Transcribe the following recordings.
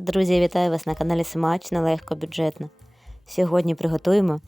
Друзі, вітаю вас на каналі Смачно, легко, бюджетно. Сьогодні приготуємо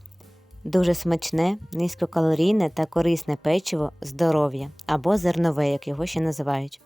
дуже смачне, низькокалорійне та корисне печиво здоров'я або зернове, як його ще називають.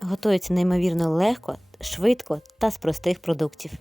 Готується неймовірно легко, швидко та з простих продуктів.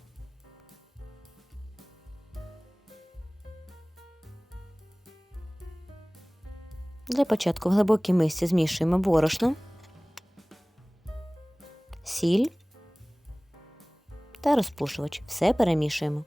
Для початку в глибокій мисці змішуємо борошно, сіль та розпушувач. Все перемішуємо.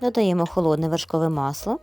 Додаємо холодне вершкове масло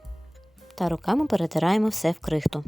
та руками перетираємо все в крихту.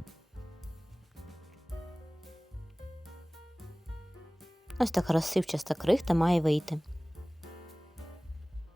Ось така розсипчаста крихта має вийти.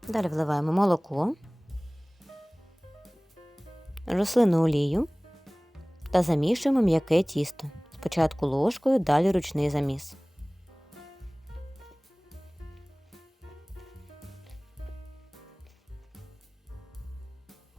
Далі вливаємо молоко, рослинну олію та замішуємо м'яке тісто. Спочатку ложкою, далі ручний заміс.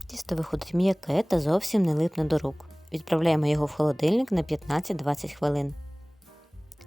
Тісто виходить м'яке та зовсім не липне до рук. Відправляємо його в холодильник на 15-20 хвилин.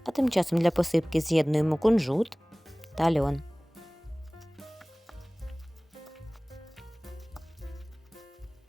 А тим часом для посипки з'єднуємо кунжут та льон.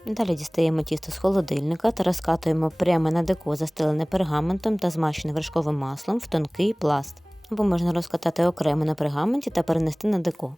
Далі дістаємо тісто з холодильника та розкатуємо прямо на деко, застелене пергаментом та змащене вершковим маслом в тонкий пласт. Або можна розкатати окремо на пергаменті та перенести на деко.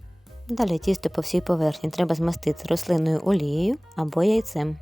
Далі тісто по всій поверхні треба змастити рослинною олією або яйцем.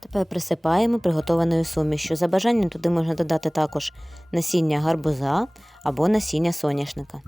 Тепер присипаємо приготованою сумішю. За бажанням туди можна додати також насіння гарбуза або насіння соняшника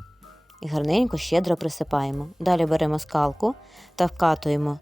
і гарненько щедро присипаємо. Далі беремо скалку та вкатуємо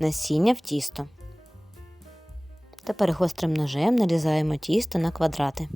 насіння в тісто. Тепер гострим ножем нарізаємо тісто на квадрати.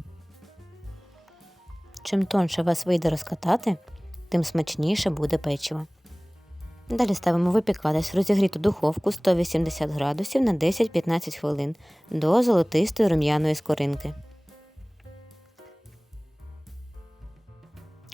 Чим тонше вас вийде розкатати, тим смачніше буде печиво. Далі ставимо випікатись в розігріту духовку 180 градусів на 10-15 хвилин до золотистої рум'яної скоринки.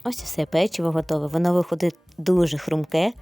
Ось все печиво готове. Воно виходить дуже хрумке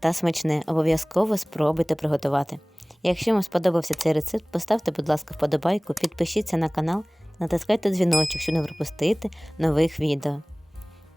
та смачне. Обов'язково спробуйте приготувати. Якщо вам сподобався цей рецепт, поставте, будь ласка, вподобайку, підпишіться на канал, натискайте дзвіночок, щоб не пропустити нових відео.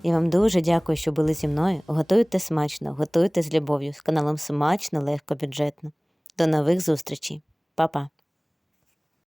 І вам дуже дякую, що були зі мною. Готуйте смачно, готуйте з любов'ю з каналом Смачно, легко, бюджетно. До нових зустрічей. Па-па!